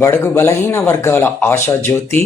బడుగు బలహీన వర్గాల ఆశా జ్యోతి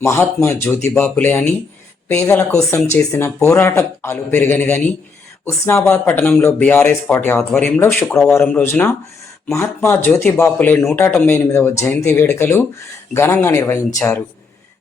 మహాత్మా జ్యోతిబాపులే అని పేదల కోసం చేసిన పోరాటం అలుపెరగనిదని ఉస్నాబాద్ పట్టణంలో బీఆర్ఎస్ పార్టీ ఆధ్వర్యంలో శుక్రవారం రోజున మహాత్మా జ్యోతిబాపులే నూట తొంభై ఎనిమిదవ జయంతి వేడుకలు ఘనంగా నిర్వహించారు.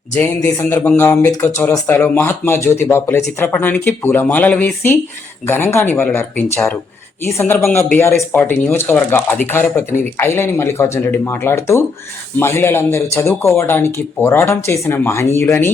జయంతి సందర్భంగా అంబేద్కర్ చౌరస్తాలో మహాత్మా జ్యోతిబాపులే చిత్రపటానికి పూలమాలలు వేసి ఘనంగా నివాళులర్పించారు. ఈ సందర్భంగా బీఆర్ఎస్ పార్టీ నియోజకవర్గ అధికార ప్రతినిధి ఐలేని మల్లికార్జున రెడ్డి మాట్లాడుతూ మహిళలందరూ చదువుకోవడానికి పోరాటం చేసిన మహనీయులని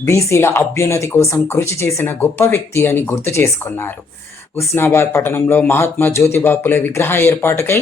బీసీల అభ్యున్నతి కోసం కృషి చేసిన గొప్ప వ్యక్తి అని గుర్తు చేసుకున్నారు. ఉస్నాబాద్ పట్టణంలో మహాత్మా జ్యోతిబాపుల విగ్రహ ఏర్పాటుకై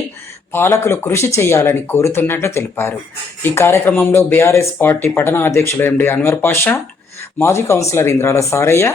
పాలకులు కృషి చేయాలని కోరుతున్నట్లు తెలిపారు. ఈ కార్యక్రమంలో బీఆర్ఎస్ పార్టీ పట్టణ అధ్యక్షులు ఎండి అన్వర్ పాషా మాజీ కౌన్సిలర్ ఇంద్రాల సారయ్య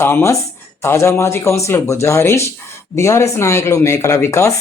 థామస్ తాజా మాజీ కౌన్సిలర్ బుజ్జ హరీష్ బీఆర్ఎస్ నాయకులు మేకల వికాస్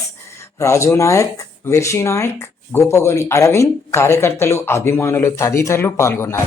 రాజు నాయక్ విర్షి నాయక్ గోపగోని అరవింద్ కార్యకర్తలు అభిమానులు తదితరులు పాల్గొన్నారు.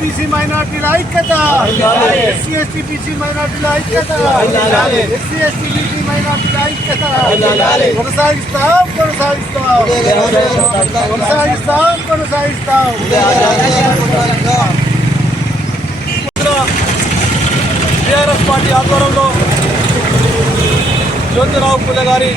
టీఆర్ఎస్ పార్టీ ఆధ్వర్యంలో జ్యోతిరావు పూలే గారి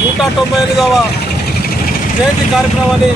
నూట తొంభై ఎనిమిదవ జయంతి కార్యక్రమాన్ని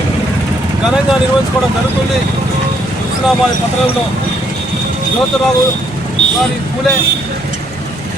ఘనంగా నిర్వహించుకోవడం జరుగుతుంది. హుస్నాబాద్ పట్టణంలో జ్యోతిరావు గారి పూలే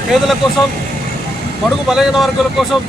పేదల కోసం బడుగు బలహీన వర్గాల కోసం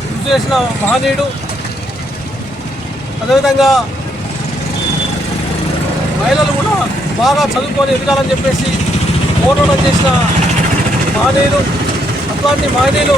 కృషి చేసిన మహనీయుడు. అదేవిధంగా మహిళలు కూడా బాగా చదువుకొని ఎదగాలని చెప్పేసి పోరాటం చేసిన మహనీయుడు. అట్లాంటి మహనీయులు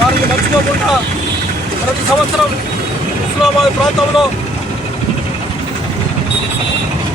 వారిని మర్చిపోకుండా ప్రతి సంవత్సరం ఇస్లామాబాద్ ప్రాంతంలో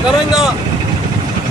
ఘనంగా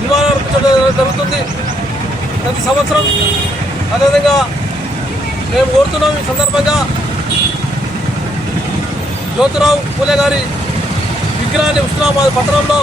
నివాళులర్పించడం జరుగుతుంది. ప్రతి సంవత్సరం అదేవిధంగా మేము కోరుతున్నాం ఈ సందర్భంగా జ్యోతిరావు పూలే గారి విగ్రహాన్ని ఉస్లామాబాద్ పట్టణంలో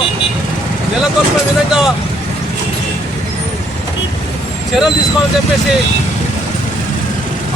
నెలకొల్పే విధంగా చర్యలు తీసుకోవాలని చెప్పేసి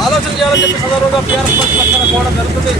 ఆలోచన చేయాలని చెప్పి సందర్భంగా బీఆర్ఎస్ పార్టీ పక్షాన కోవడం జరుగుతుంది.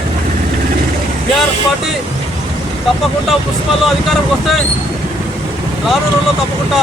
బీఆర్ఎస్ పార్టీ తప్పకుండా మున్సిపల్లో అధికారంకి వస్తే రాను రోజుల్లో తప్పకుండా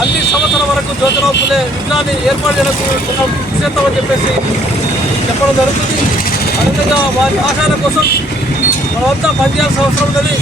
అన్ని సంవత్సరాల వరకు జ్యోతిరావు పులే విగ్రహాన్ని ఏర్పాటు చేయడానికి చేస్తామని చెప్పేసి చెప్పడం జరుగుతుంది. అదేవిధంగా వారి ఆశయాల కోసం మనమంతా పనిచేయాల్సిన అవసరం ఉందని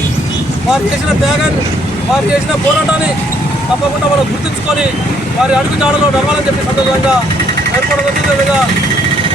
వారు చేసిన త్యాగాన్ని వారు చేసిన పోరాటాన్ని తప్పకుండా మనం గుర్తుంచుకొని వారి అడుగుజాడలో నడవాలని చెప్పి సందర్భంగా ఏర్పడడం జరుగుతుంది. విధంగా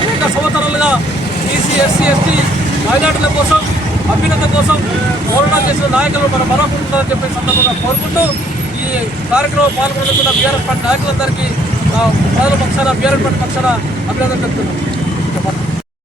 అనేక సంవత్సరాలుగా ఈసీ ఎస్సీ ఎస్టీ మైనార్టీల కోసం అభ్యున్నత కోసం పోరాటం చేసిన నాయకులు మన మరొకుంటారని చెప్పి సందర్భంగా కోరుకుంటూ ఈ కార్యక్రమం పాల్గొనుకున్న బీఆర్ఎస్ పార్టీ నాయకులందరికీ ప్రజల పక్షాన బీఆర్ఎస్ పార్టీ పక్షాన అభినందన చెప్తున్నాం చెప్పండి.